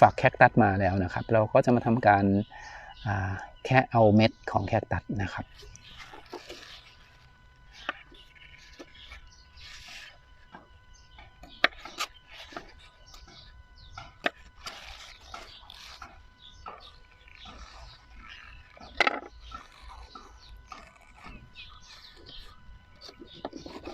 ฝากแคคตัสมาแล้วนะครับ เราก็จะมาทำการแค่เอาเม็ดของแคคตัสนะครับ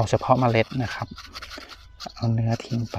เอาเฉพาะเมล็ดนะครับ เอาเนื้อทิ้งไป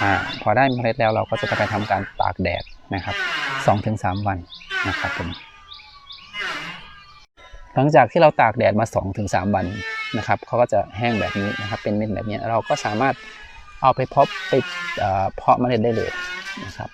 อพอได้เมล็ดแล้วเราก็จะไปทำการตากแดดนะครับ2-3 วันนะครับผมหลังจากที่เราตากแดดมา 2-3 วันนะครับเขาก็จะแห้งแบบนี้นะครับ เป็นเม็ดแบบนี้เราก็สามารถ เอาไปเพาะไปเพาะเมล็ดได้เลยนะครับ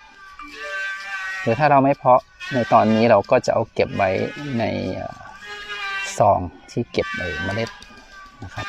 หรือถ้าเราไม่เพาะในตอนนี้เราก็จะเอาเก็บไว้ในอซองที่เก็บในเมล็ดนะครับ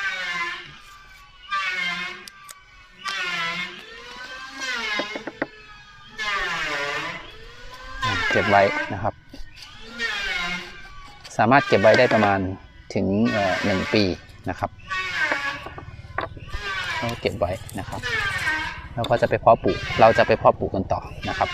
เก็บไว้นะครับ สามารถเก็บไว้ได้ประมาณถึงหนึ่งปีนะครับ เราเก็บไว้นะครับเราก็จะไปเพาะปลูก เราจะไปเพาะปลูกกันต่อนะครับ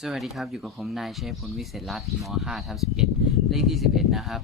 สวัสดีครับอยู่กับผมนายเชัยพลวิเศษรัตน์ม5ทับ11 เลขที่ 11 นะครับ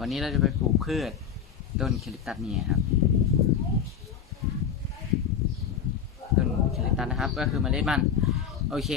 วันนี้เราจะไปปลูกพืชต้นเคลิตัสนี่ครับ ต้นเคลิตัสนะครับ ก็คือเมล็ดมัน โอเค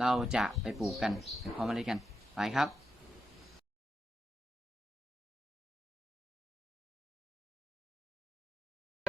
เราจะไปปลูกกันไปเพาะเมล็ดกันไปครับ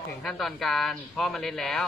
ถึงขั้นตอนการเพาะเมล็ดแล้ว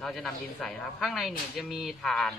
เราจะนำดินใส่นะครับ ข้างในนี่จะมีฐาน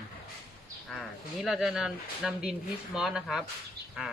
อ่าทีนี้เราจะนำนำดินพิชมอสนะครับอ่า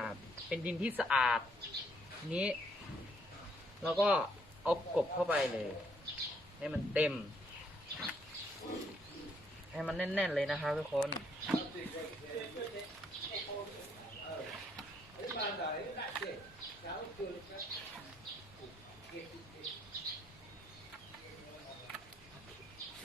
เป็นดินที่สะอาดทีนี้เราก็เอากบเข้าไปเลย ให้มันเต็ม ให้มันแน่น ๆ เลยนะครับทุกคน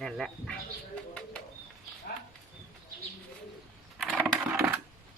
น่นแล้ว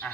อะ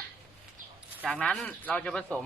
จากนั้นเราจะผสม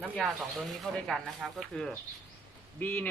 น้ำยาสองตัวนี้เข้าด้วยกันนะครับ ก็คือ B1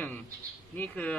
นี่คือ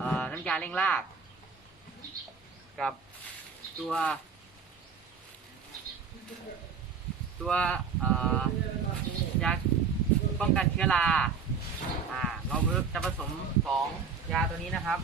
อน้ำยาเร่งราก กับตัว ตัวยาป้องกันเชื้อรา อ่า เราจะผสมสองยาตัวนี้นะครับ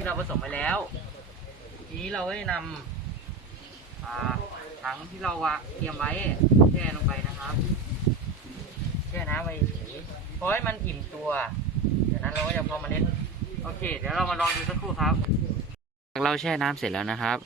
ที่เราผสมไปแล้ว ทีนี้เราก็จะนำถังที่เราวางเตรียมไว้แช่ลงไปนะครับแช่น้ำไว้เฉยพอให้มันอิ่มตัวจากนั้นเราก็จะเพาเมล็ดโอเค เดี๋ยวเรามาลองดูสักครู่ครับเราแช่น้ำเสร็จแล้วนะครับ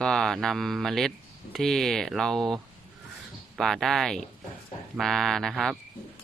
ก็นำเมล็ดที่เราปาดได้มานะครับ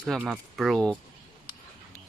เพื่อมาปลูก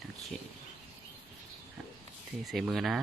โอเคเทใส่มือนะ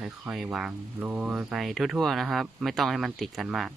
ค่อยๆวางโรยไปทั่วๆนะครับ ไม่ต้องให้มันติดกันมาก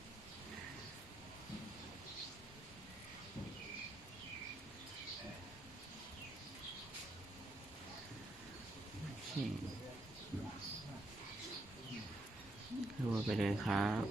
โรยไปเลยครับ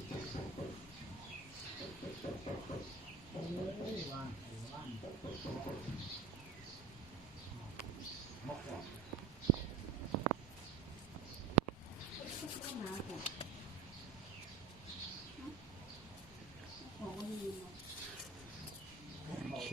โอเค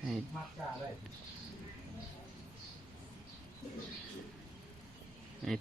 ให้ให้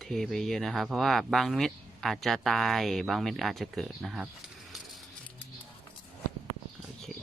เทไปเยอะนะครับ เพราะว่าบางเม็ดอาจจะตายบางเม็ดอาจจะเกิดนะครับ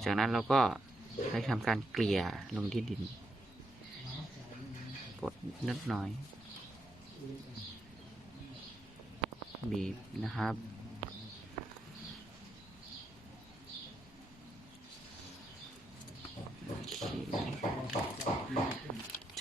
จากนั้นเราก็ใช้ทำการเกลี่ยลงที่ดินกดนิดหน่อย บีบนะครับ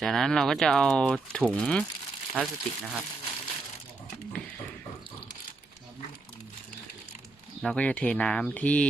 จากนั้นเราก็จะเอาถุง พลาสติกนะครับ เราก็จะเทน้ำที่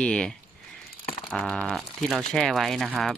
ที่เราแช่ไว้นะครับ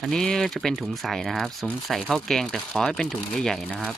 อันนี้จะเป็นถุงใส่นะครับถุงใส่ข้าวแกงแต่ขอให้เป็นถุงใหญ่ๆนะครับ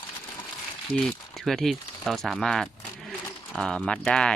ที่เพื่อที่เราสามารถามัดได้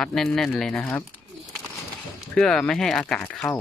มัดแน่น ๆ เลยนะครับ เพื่อไม่ให้อากาศเข้า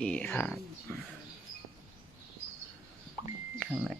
นี่ครับข้างใน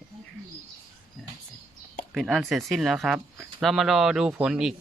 เป็นอันเสร็จสิ้นแล้วครับ เรามารอดูผลอีก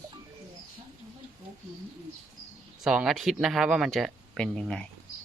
สองอาทิตย์นะครับ ว่ามันจะเป็นยังไง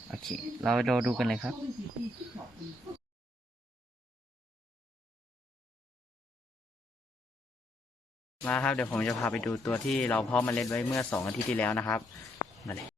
โอเค เรารอดูกันเลยครับ มาครับเดี๋ยวผมจะพาไปดูตัวที่เราเพาะเมล็ดไว้เมื่อสองอาทิตย์ที่แล้วนะครับมาเลย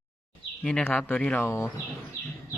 นี่นะครับ ตัวที่เรา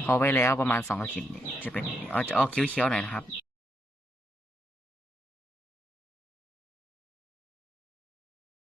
เพาะไว้แล้วประมาณสองอาทิตย์จะเป็นเอาจะออกเขียวๆหน่อยนะครับ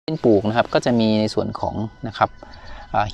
ดินปลูกนะครับก็จะมีในส่วนของนะครับ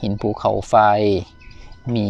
หินภูเขาไฟ มี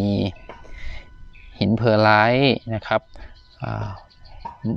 หินเพอร์ไลท์นะครับ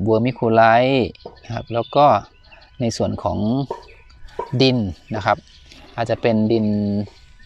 บัวมิคูไลท์นะครับแล้วก็ในส่วนของ ดินนะครับ อาจจะเป็นดิน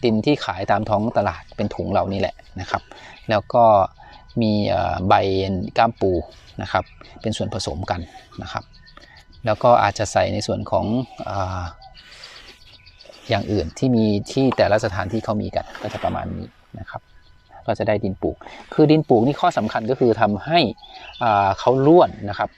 ดินที่ขายตามท้องตลาดเป็นถุงเหล่านี้แหละนะครับ แล้วก็มีใบก้ามปูนะครับ เป็นส่วนผสมกันนะครับ แล้วก็อาจจะใส่ในส่วนของออย่างอื่นที่มีที่แต่ละสถานที่เขามีกันก็จะประมาณนี้นะครับ ก็จะได้ดินปลูก คือดินปลูกนี่ข้อสำคัญก็คือทำให้เขาล้วนนะครับ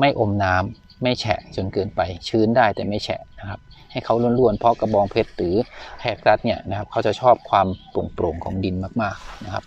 ไม่อมน้ำ ไม่แฉะจนเกินไป ชื้นได้แต่ไม่แฉะนะครับ ให้เขาล้วนๆเพราะกระบองเพชรหรือแหกรัดเนี่ยนะครับเขาจะชอบความโปร่งๆของดินมากๆนะครับ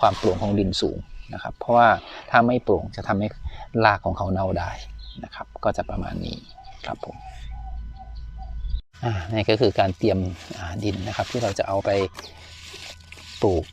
ความโปร่งของดินสูงนะครับ เพราะว่าถ้าไม่โปร่งจะทำให้รากของเขาเน่าได้นะครับ ก็จะประมาณนี้ครับผมนี่ก็คือการเตรียมดินนะครับ ที่เราจะเอาไปปลูก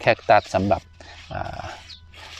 แคคตัสสำหรับ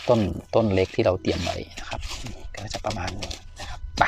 ต้นต้นเล็กที่เราเตรียมไว้นะครับ ก็จะประมาณนี้ ไป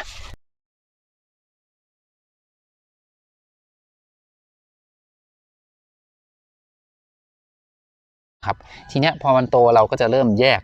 ครับทีเนี้ยพอมันโตเราก็จะเริ่มแยก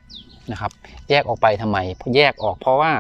นะครับ แยกออกไปทำไมแยกออกเพราะว่า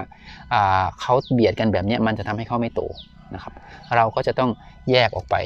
าเขาเบียดกันแบบนี้มันจะทำให้เขาไม่โตนะครับ เราก็จะต้องแยกออกไป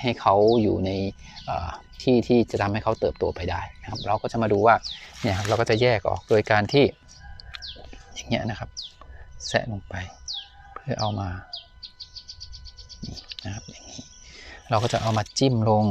ให้เขาอยู่ในที่ที่จะทำให้เขาเติบโตไปได้นะครับ เราก็จะมาดูว่าเนี่ยครับเราก็จะแยกออกโดยการที่อย่างเงี้ยนะครับ แสะลงไป เพื่อเอามานี่นะครับอย่างนี้เราก็จะเอามาจิ้มลง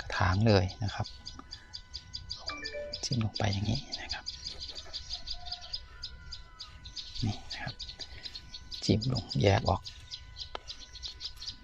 กระถางเลยนะครับ จิ้มลงไปอย่างนี้นะครับนี่นะครับ จิ้มลงแยกออก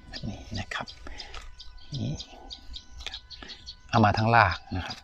แบบนี้นะครับนี่เอามาทั้งรากนะครับ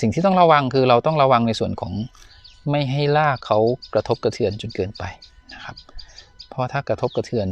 สิ่งที่ต้องระวังคือเราต้องระวังในส่วนของ ไม่ให้รากเขากระทบกระเทือนจนเกินไปนะครับ เพราะถ้ากระทบกระเทือน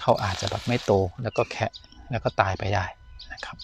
เขาอาจจะแบบไม่โตแล้วก็แคะแล้วก็ตายไปได้นะครับ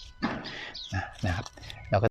นะนะครับเราก็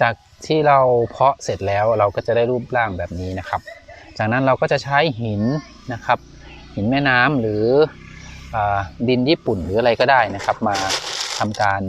จากที่เราเพาะเสร็จแล้วเราก็จะได้รูปร่างแบบนี้นะครับ จากนั้นเราก็จะใช้หินนะครับ หินแม่น้ำหรือ ดินญี่ปุ่นหรืออะไรก็ได้นะครับ มาทำการ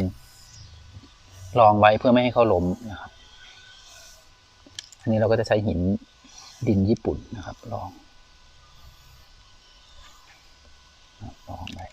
รองไว้เพื่อไม่ให้เขาล้มนะครับอันนี้เราก็จะใช้หินดินญี่ปุ่นนะครับรองรองไว้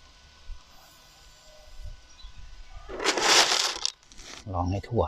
รองให้ทั่ว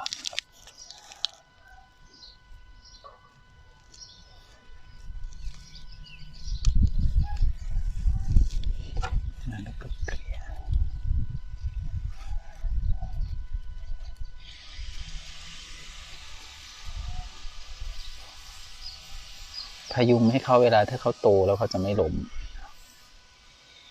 ก็เกลี่ย น พ ยุงให้เขาเวลาถ้าเขาโตแล้วเขาจะไม่ล้ม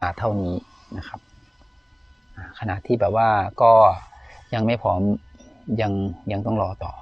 อ่าเท่านี้นะครับขนาขณะที่แบบว่าก็ยังไม่พร้อมยังยังต้องรอต่อ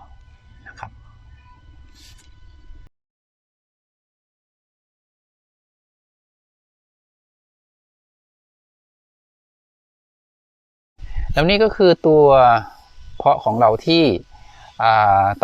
แล้วนี่ก็คือตัวเพาะของเราที่อ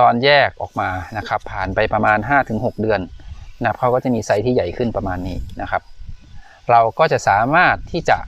ตอนแยกออกมานะครับ ผ่านไปประมาณ 5-6 เดือนนะครับเขาก็จะมีไซส์ที่ใหญ่ขึ้นประมาณนี้นะครับ เราก็จะสามารถที่จะ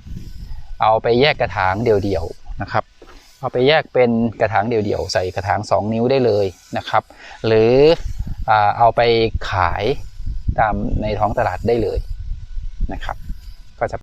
เอาไปแยกกระถางเดี่ยวๆนะครับ เอาไปแยกเป็นกระถางเดี่ยวๆใส่กระถาง 2 นิ้วได้เลยนะครับ หรือเอาไปขายตามในท้องตลาดได้เลยนะครับ ก็จะ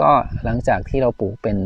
ก็หลังจากที่เราปลูกเป็น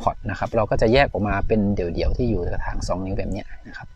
พอตนะครับ เราก็จะแยกออกมาเป็นเดี่ยวๆที่อยู่กระถาง2 นิ้วแบบนี้นะครับ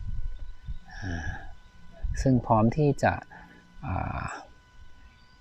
ซึ่งพร้อมที่จะ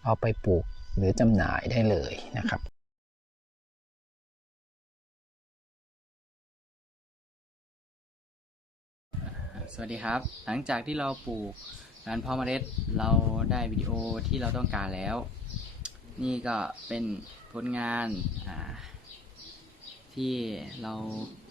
เอาไปปลูกหรือจำหน่ายได้เลยนะครับสวัสดีครับ หลังจากที่เราปลูกการเพาะเมล็ดเราได้วิดีโอที่เราต้องการแล้ว นี่ก็เป็นผลงานที่เรา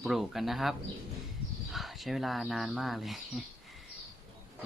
ปลูกกันนะครับ ใช้เวลานานมากเลย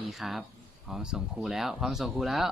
นี่ครับ พร้อมส่งครูแล้ว พร้อมส่งครูแล้ว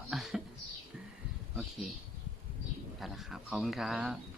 โอเคได้แล้วครับ ขอบคุณครับ